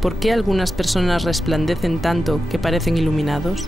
¿Por qué algunas personas resplandecen tanto que parecen iluminados?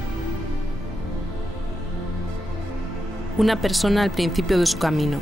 Una persona al principio de su camino.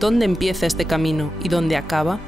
¿Dónde empieza este camino y dónde acaba?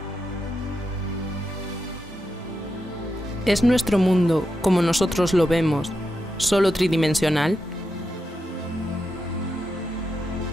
¿Es nuestro mundo, como nosotros lo vemos, solo tridimensional?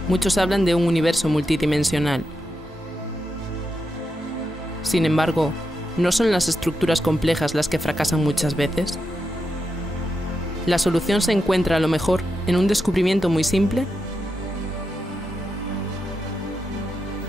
Muchos hablan de un universo multidimensional. Sin embargo, ¿no son las estructuras complejas las que fracasan muchas veces? ¿La solución se encuentra a lo mejor en un descubrimiento muy simple?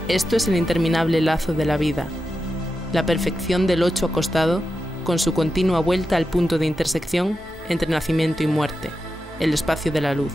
Esto es el interminable lazo de la vida, la perfección del ocho acostado con su continua vuelta al punto de intersección entre nacimiento y muerte, el espacio de la luz.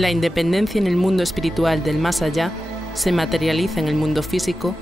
La independencia en el mundo espiritual del más allá se materializa en el mundo físico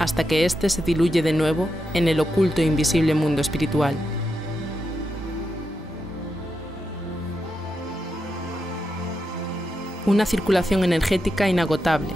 hasta que éste se diluye de nuevo en el oculto e invisible mundo espiritual. Una circulación energética inagotable,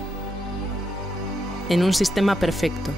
en un sistema perfecto.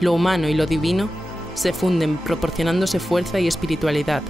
Lo humano y lo divino se funden proporcionándose fuerza y espiritualidad.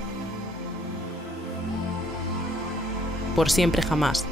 Por siempre jamás.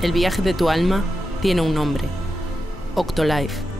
El viaje de tu alma tiene un nombre, Octolife.